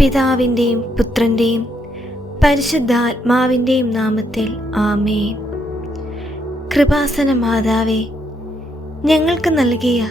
പിതാവിന്റെയും പുത്രന്റെയും പരിശുദ്ധാത്മാവിന്റെയും നാമത്തിൽ ആമേൻ. കൃപാസന മാതാവേ ഞങ്ങൾക്ക് നൽകിയ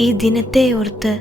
ഈ ദിനത്തെ ഓർത്ത്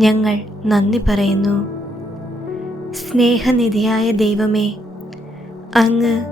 ഞങ്ങൾ നന്ദി പറയുന്നു. സ്നേഹനിധിയായ ദൈവമേ അങ്ങ്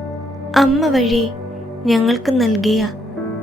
അമ്മ വഴി ഞങ്ങൾക്ക് നൽകിയ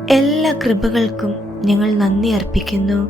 എല്ലാ കൃപകൾക്കും ഞങ്ങൾ നന്ദി അർപ്പിക്കുന്നു.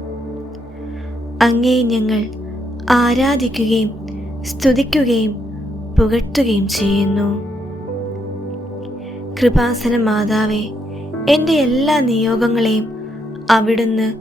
അങ്ങേ ഞങ്ങൾ ആരാധിക്കുകയും സ്തുതിക്കുകയും പുകഴ്ത്തുകയും ചെയ്യുന്നു. കൃപാസന മാതാവേ എന്റെ എല്ലാ നിയോഗങ്ങളെയും അവിടുന്ന്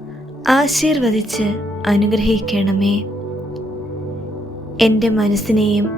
ആശീർവദിച്ച് അനുഗ്രഹിക്കണമേ. എന്റെ മനസ്സിനെയും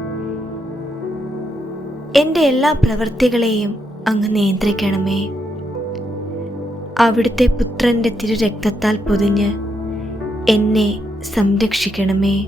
എന്റെ എല്ലാ പ്രവൃത്തികളെയും അങ്ങ് നിയന്ത്രിക്കണമേ. അവിടുത്തെ പുത്രന്റെ തിരുരക്തത്താൽ പൊതിഞ്ഞ് എന്നെ സംരക്ഷിക്കണമേ.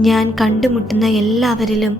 ഞാൻ കണ്ടുമുട്ടുന്ന എല്ലാവരിലും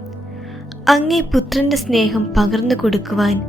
അങ്ങേ പുത്രന്റെ സ്നേഹം പകർന്നു കൊടുക്കുവാൻ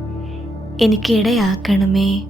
എനിക്ക് ഇടയാക്കണമേ.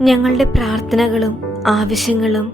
ഞങ്ങളുടെ പ്രാർത്ഥനകളും ആവശ്യങ്ങളും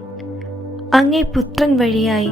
അങ്ങേ പുത്രൻ വഴിയായി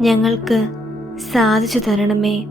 ഞങ്ങൾക്ക് സാധിച്ചു തരണമേ.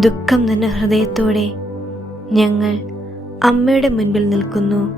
ദുഃഖം നിന്ന ഹൃദയത്തോടെ ഞങ്ങൾ അമ്മയുടെ മുൻപിൽ നിൽക്കുന്നു.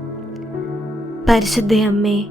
പരിശുദ്ധ അമ്മേ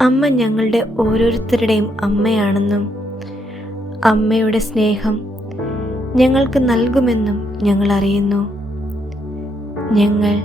അമ്മ ഞങ്ങളുടെ ഓരോരുത്തരുടെയും അമ്മയാണെന്നും അമ്മയുടെ സ്നേഹം ഞങ്ങൾക്ക് നൽകുമെന്നും ഞങ്ങൾ അറിയുന്നു. ഞങ്ങൾ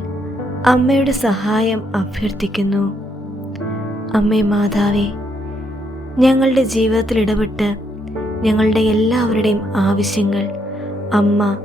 അമ്മയുടെ സഹായം അഭ്യർത്ഥിക്കുന്നു. അമ്മേ മാതാവേ ഞങ്ങളുടെ ജീവിതത്തിൽ ഇടപെട്ട് ഞങ്ങളുടെ എല്ലാവരുടെയും ആവശ്യങ്ങൾ അമ്മ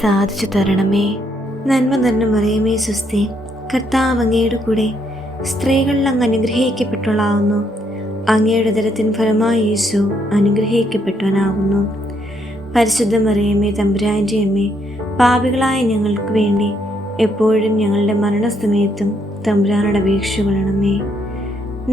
സാധിച്ചു തരണമേ. നന്മ തന്നെ മറിയമേ സുസ്തി. കർത്താവ് അങ്ങയുടെ കൂടെ സ്ത്രീകളിൽ അങ്ങ് അനുഗ്രഹിക്കപ്പെട്ടുള്ളാവുന്നു അങ്ങയുടെ ദരത്തിൻ ഫലമായി യേശു അനുഗ്രഹിക്കപ്പെട്ടവനാകുന്നു. പരിശുദ്ധ മറിയമ്മേ തമ്പുരാന്റെ അമ്മേ പാപികളായ ഞങ്ങൾക്ക് വേണ്ടി എപ്പോഴും ഞങ്ങളുടെ മരണസമയത്തും തമ്പുരാനുടെ അപേക്ഷ കൊള്ളണമേ.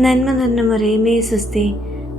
നന്മ മറിയമ്മേ മറിയമേ സുസ്തി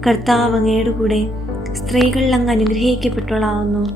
കർത്താവ് അങ്ങയുടെ കൂടെ സ്ത്രീകളിൽ അങ്ങ് അനുഗ്രഹിക്കപ്പെട്ടവളാവുന്നു.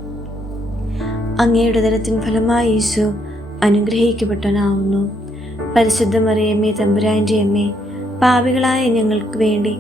അങ്ങയുടെ ദരത്തിൻ ഫലമായി യേശു അനുഗ്രഹിക്കപ്പെട്ടവനാവുന്നു. പരിശുദ്ധ മറിയമ്മേ തമ്പുരാന്റെ അമ്മേ പാപികളായ ഞങ്ങൾക്ക് വേണ്ടി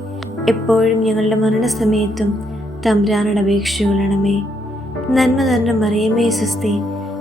എപ്പോഴും ഞങ്ങളുടെ മരണസമയത്തും തമ്പുരാനുടെ അപേക്ഷ കൊള്ളണമേ നന്മ നിറഞ്ഞ മറിയമേ സുസ്തി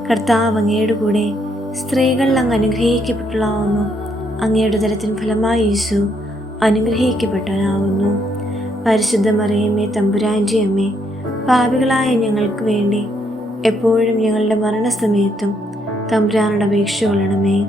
കർത്താവ് അങ്ങയുടെ കൂടെ സ്ത്രീകളിൽ അങ്ങ് അനുഗ്രഹിക്കപ്പെട്ടതാവുന്നു അങ്ങയുടെ ദരത്തിന് ഫലമായി യേശു അനുഗ്രഹിക്കപ്പെട്ടവനാവുന്നു. പരിശുദ്ധ മറിയമ്മേ തമ്പുരാന്റെ അമ്മേ പാപികളായ ഞങ്ങൾക്ക് വേണ്ടി എപ്പോഴും ഞങ്ങളുടെ മരണസമയത്തും തമ്പുരാനുടെ അപേക്ഷ കൊള്ളണമേ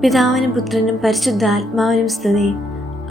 പിതാവിനും പുത്രനും പരിശുദ്ധാത്മാവിനും സ്തുതി.